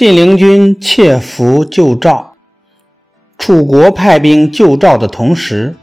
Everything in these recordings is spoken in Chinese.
信陵君窃符救赵，楚国派兵救赵的同时，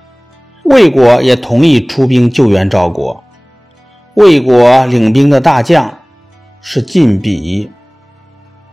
魏国也同意出兵救援赵国。魏国领兵的大将是晋鄙。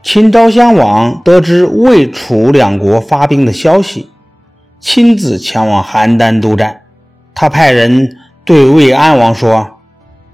秦昭襄王得知魏、楚两国发兵的消息，亲自前往邯郸督战。他派人对魏安王说：“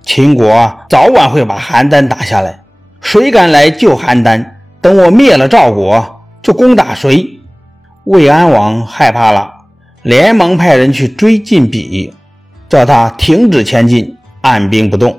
秦国早晚会把邯郸打下来，谁敢来救邯郸？等我灭了赵国，就攻打谁。”魏安王害怕了，连忙派人去追晋鄙，叫他停止前进，按兵不动。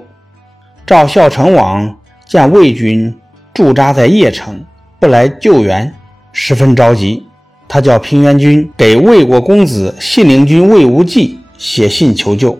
赵孝成王见魏军。驻扎在邺城，不来救援，十分着急。他叫平原君给魏国公子信陵君魏无忌写信求救。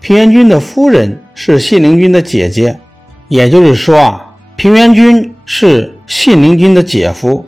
平原君的夫人是信陵君的姐姐，也就是说啊，平原君是信陵君的姐夫。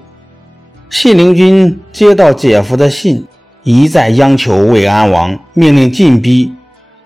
信陵君接到姐夫的信，一再央求魏安王命令晋逼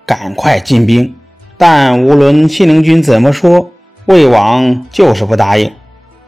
赶快进兵，但无论信陵君怎么说。魏王就是不答应，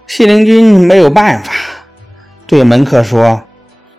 信陵君没有办法，对门客说：“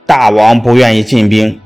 大王不愿意进兵，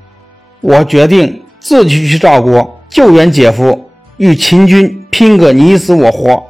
我决定自己去赵国救援姐夫，与秦军拼个你死我活。”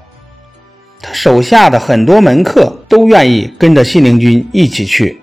他手下的很多门客都愿意跟着信陵君一起去。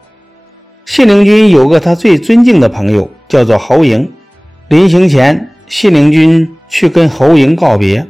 信陵君有个他最尊敬的朋友，叫做侯嬴。临行前，信陵君去跟侯嬴告别。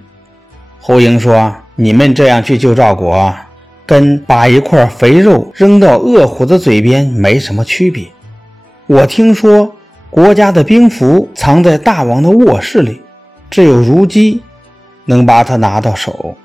侯嬴说。你们这样去救赵国，跟把一块肥肉扔到饿虎的嘴边没什么区别。我听说国家的兵符藏在大王的卧室里，只有如姬能把它拿到手。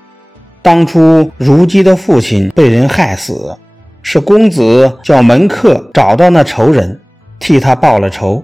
当初如姬的父亲被人害死，是公子叫门客找到那仇人，替他报了仇。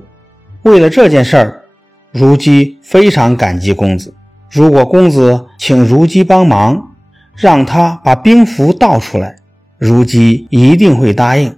为了这件事儿，如姬非常感激公子。如果公子请如姬帮忙，让他把兵符倒出来，如姬一定会答应。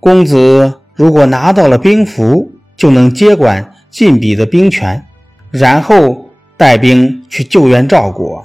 公子如果拿到了兵符，就能接管晋鄙的兵权，然后带兵去救援赵国，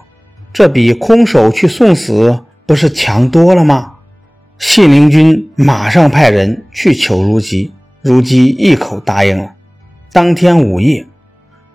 这比空手去送死不是强多了吗？信陵君马上派人去求如姬，如姬一口答应了。当天午夜，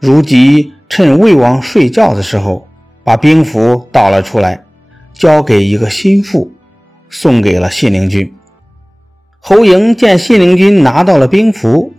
如姬。趁魏王睡觉的时候，把兵符倒了出来，交给一个心腹，送给了信陵君。侯嬴见信陵君拿到了兵符，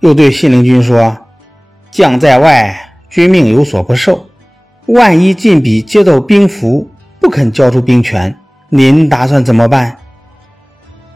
又对信陵君说：“将在外，君命有所不受。万一晋鄙接到兵符，不肯交出兵权，您打算怎么办？”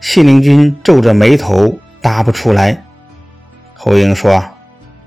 信陵君皱着眉头，答不出来。侯英说。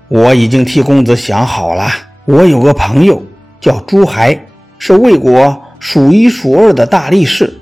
我已经替公子想好了。我有个朋友叫朱亥，是魏国数一数二的大力士。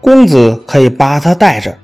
公子可以把他带着。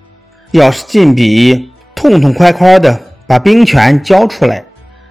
要是晋鄙痛痛快快的把兵权交出来，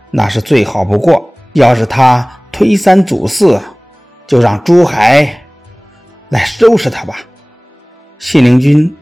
那是最好不过。要是他推三阻四，就让珠海来收拾他吧。信陵君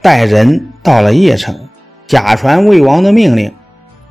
带人到了邺城，假传魏王的命令。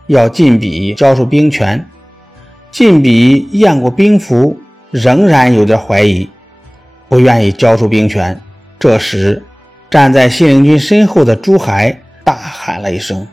要晋鄙交出兵权，晋鄙验过兵符，仍然有点怀疑，不愿意交出兵权。这时，站在信陵君身后的珠海大喊了一声：“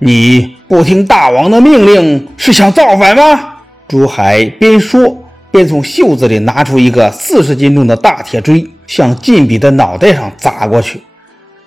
你不听大王的命令，是想造反吗？”朱亥边说边从袖子里拿出一个四十斤重的大铁锥，向晋鄙的脑袋上砸过去，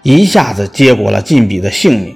一下子结果了晋鄙的性命。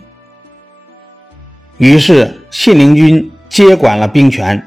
于是，信陵君接管了兵权，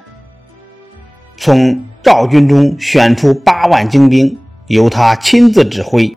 从赵军中选出八万精兵，由他亲自指挥，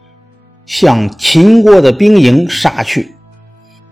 向秦国的兵营杀去。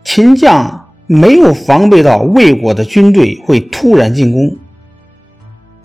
秦将没有防备到魏国的军队会突然进攻，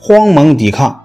慌忙抵抗。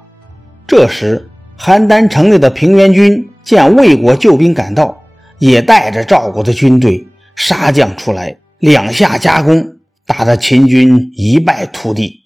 这时，邯郸城内的平原君见魏国救兵赶到，也带着赵国的军队杀将出来，两下夹攻。打得秦军一败涂地。